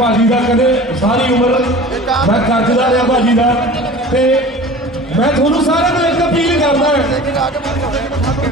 ਕਦੇ ਸਾਰੀ ਉਮਰ ਮੈਂ ਕਰਜ਼ਦਾ ਰਿਹਾ ਭਾਜੀ ਦਾ। ਤੇ ਮੈਂ ਤੁਹਾਨੂੰ ਸਾਰਿਆਂ ਨੂੰ ਇੱਕ ਅਪੀਲ ਕਰਦਾ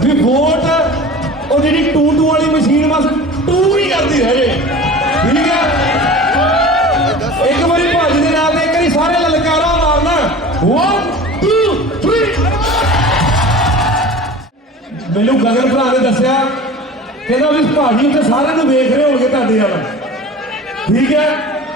ਵੀ ਵੋਟ ਉਹ ਜਿਹੜੀ ਟੂ ਟੂ ਵਾਲੀ ਮਸ਼ੀਨ ਬਸ ਟੂ ਹੀ ਕਰਦੀ ਰਹੇ। ਠੀਕ ਹੈ? ਇੱਕ ਵਾਰੀ ਭਾਜੀ ਦੇ ਨਾਲ ਤੇ ਇੱਕ ਵਾਰੀ ਸਾਰੇ ਲਲਕਾਰਾ ਮਾਰਨਾ। 1 2 3 ਮੈਨੂੰ ਗਗਨ ਭਰਾ ਨੇ ਦੱਸਿਆ, ਕਹਿੰਦਾ ਵੀ ਭਾਜੀ ਉੱਥੇ ਸਾਰਿਆਂ ਨੂੰ ਵੇਖ ਰਹੇ ਹੋਣਗੇ ਤੁਹਾਡੇ ਵਾਲਾ। ਠੀਕ ਹੈ?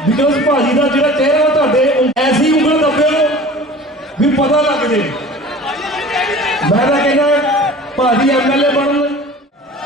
ਬਿਕੋਜ਼ ਭਾਜੀ ਦਾ ਜਿਹੜਾ ਚਿਹਰਾ ਤੁਹਾਡੇ ਐਸੀ ਉਂਗਲ ਦੱਬਿਓ ਵੀ ਪਤਾ ਲੱਗ ਜੇ। ਮੈਂ ਤਾਂ ਕਹਿੰਦਾ ਭਾਜੀ ਐਮਐਲਏ ਬਣਨ।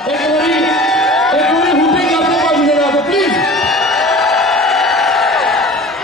ਇੱਕ ਵਾਰੀ ਇੱਕ ਵਾਰੀ ਹੁੱਟੇ ਕਰਦੇ ਭਾਜੀ ਦੇ ਨਾਲ ਤੇ ਪਲੀਜ਼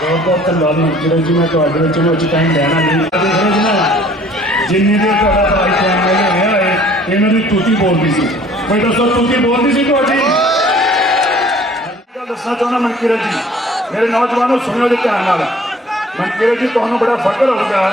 ਬਹੁਤ ਬਹੁਤ ਧੰਨਵਾਦ ਜਿਹੜਾ ਜੀ ਮੈਂ ਤੁਹਾਡੇ ਵਿੱਚ ਨੂੰ ਟਾਈਮ ਲੈਣਾ ਨਹੀਂ। ਦੇਖ ਜੀ ਨਾ, ਜਿੰਨੀ ਦੇਰ ਤੁਹਾਡਾ ਭਾਈ ਐਮਐਲਏ ਹੋਇਆ ਹੈ ਇਹਨਾਂ ਦੀ ਤੂਤੀ ਬੋਲਦੀ ਸੀ। ਕੋਈ ਦੱਸੋ, ਤੂਤੀ ਬੋਲਦੀ ਸੀ ਤੁਹਾਡੀ? ਗੱਲ ਦੱਸਣਾ ਚਾਹੁੰਦਾ ਮਨਕੀਰਤ ਜੀ। ਮੇਰੇ ਨੌਜਵਾਨੋ, ਸੁਣਿਓ ਜੀ ਧਿਆਨ ਨਾਲ। ਮਨਕੀਰਤ ਜੀ, ਤੁਹਾਨੂੰ ਬੜਾ ਫਖਰ ਹੋਊਗਾ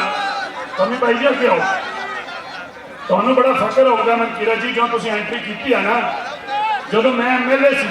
ਤੁਸੀਂ ਭਾਈ ਜੀ, ਅੱਗੇ ਤੁਹਾਨੂੰ ਬੜਾ ਫਖਰ ਹੋਊਗਾ ਮਨਕੀਰਤ ਜੀ, ਜਦੋਂ ਤੁਸੀਂ ਐਂਟਰੀ ਕੀਤੀ ਆ ਨਾ, ਜਦੋਂ ਮੈਂ ਐਮਐਲਏ ਸੀ,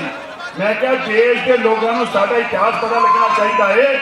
ਮੈਂ ਕਿਹਾ ਦੇਸ਼ ਦੇ ਲੋਕਾਂ ਨੂੰ ਸਾਡਾ ਇਤਿਹਾਸ ਪਤਾ ਲੱਗਣਾ ਚਾਹੀਦਾ ਏ।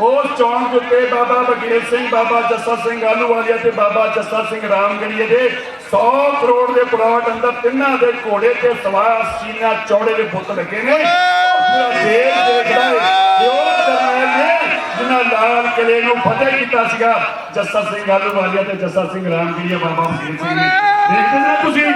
ਉਸ ਚੌਂਕ ਉੱਤੇ ਬਾਬਾ ਬਗੇਲ ਸਿੰਘ, ਬਾਬਾ ਜੱਸਾ ਸਿੰਘ ਆਲੂਵਾਲੀਆ ਤੇ ਬਾਬਾ ਜੱਸਾ ਸਿੰਘ ਰਾਮਗੜੀਏ ਦੇ 100 ਕਰੋੜ ਦੇ ਪਲਾਟ ਅੰਦਰ ਤਿੰਨਾਂ ਦੇ ਘੋੜੇ ਤੇ ਸਵਾਰ ਸੀਨਾ ਚੌੜੇ ਦੇ ਪੁੱਤ ਲੱਗੇ ਨੇ ਪੂਰਾ ਦੇਸ਼ ਦੇਖਦਾ ਏ ਕਿ ਉਹ ਜਰਨੈਲ ਨੇ ਜਿਨ੍ਹਾਂ ਲਾਲ ਕਿਲੇ ਨੂੰ ਫਤਿਹ ਕੀਤਾ ਸੀਗਾ। ਜੱਸਾ ਸਿੰਘ ਆਲੂਵਾਲੀਆ ਤੇ ਜੱਸਾ ਸਿੰਘ ਰਾਮਗੜੀਆ ਬਾਬਾ ਬਗੇਲ ਸਿੰਘ ਨੇ ਦੇਖਦੇ ਨਾ ਤੁਸੀਂ?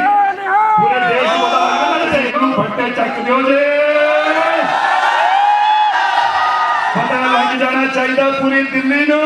ਪੂਰੇ ਦੇਸ਼ ਨਾ ਤੇ ਨੂੰ ਫੱਟੇ ਚੱਕ ਦਿਓ ਜੇ। ਪਤਾ ਲੱਗ ਜਾਣਾ ਚਾਹੀਦਾ ਪੂਰੀ ਦਿੱਲੀ ਨੂੰ।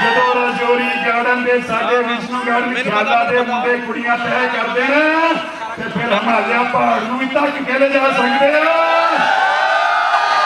ਜਦੋਂ ਰਜੋਰੀ ਗਾਰਡਨ ਦੇ ਸਾਡੇ ਵਿਸ਼ਨੂਗੜ੍ਹ ਖਿਆਲਾ ਦੇ ਮੁੰਡੇ ਕੁੜੀਆਂ ਤੈਅ ਕਰਦੇ ਨੇ ਤੇ ਫਿਰ ਹਿਮਾਲਿਆ ਪਹਾੜ ਨੂੰ ਵੀ ਤੱਕ ਕੇ ਲੈ ਜਾ ਸਕਦੇ ਆ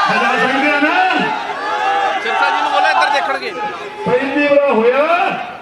ਲੈ ਜਾ ਸਕਦੇ ਆ ਨਾ ਸਿਰਸਾ ਜੀ ਨੂੰ ਬੋਲੇ ਇੱਧਰ ਦੇਖਣਗੇ ਪਹਿਲੀ ਵਾਰ ਹੋਇਆ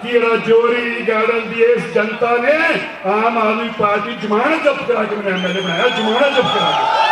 ਕਿ ਰਜੋਰੀ ਗਾਰਡਨ ਦੀ ਇਸ ਜਨਤਾ ਨੇ ਆਮ ਆਦਮੀ ਪਾਰਟੀ ਜਮਾਨਤ ਜ਼ਬਤ ਕਰਾ ਕੇ ਮੈਨੂੰ ਐਮਐਲਏ ਬਣਾਇਆ ਜਮਾਨਤ ਜ਼ਬਤ ਕਰਾ ਕੇ।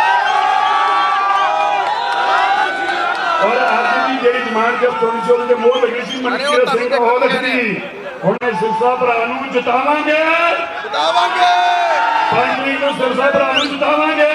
ਔਰ ਅੱਜ ਦੀ ਜਿਹੜੀ ਜਮਾਨਤ ਜ਼ਬਤ ਹੋਣੀ ਸੀ ਉਹਦੇ ਮੋਹਰ ਲੱਗੀ ਸੀ ਮਨਕੀਰ ਸਿੰਘ ਦਾ ਹੋ ਲੱਗੀ। ਹੁਣ ਇਹ ਸਿਰਸਾ ਭਰਾ ਨੂੰ ਜਿਤਾਵਾਂਗੇ। ਜਿਤਾਵਾਂਗੇ। ਪੰਜ ਨੂੰ ਸਿਰਸਾ ਭਰਾ ਨੂੰ ਜਿਤਾਵਾਂਗੇ।